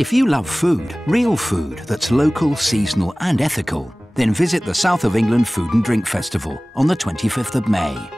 If you love food, real food that's local, seasonal and ethical, then visit the South of England Food and Drink Festival on the 25th of May.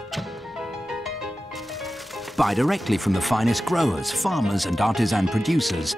Buy directly from the finest growers, farmers and artisan producers.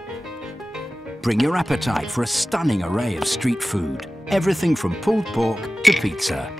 Bring your appetite for a stunning array of street food. Everything from pulled pork to pizza.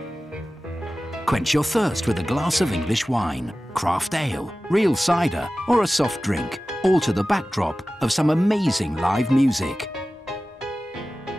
Quench your thirst with a glass of English wine, craft ale, real cider or a soft drink, all to the backdrop of some amazing live music.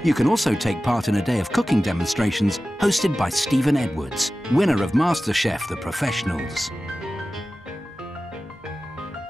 You can also take part in a day of cooking demonstrations hosted by Steven Edwards, winner of MasterChef The Professionals.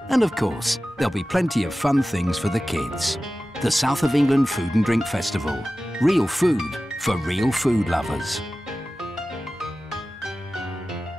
And of course, there'll be plenty of fun things for the kids. The South of England Food and Drink Festival. Real food for real food lovers.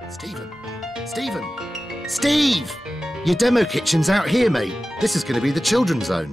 Steven! Steven! Steve! Your demo kitchen's out here, mate. This is going to be the children's zone.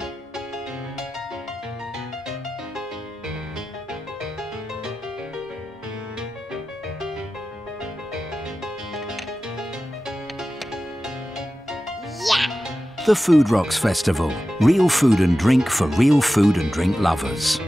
Yeah. The Food Rocks Festival. Real food and drink for real food and drink lovers.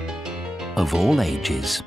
Of all ages.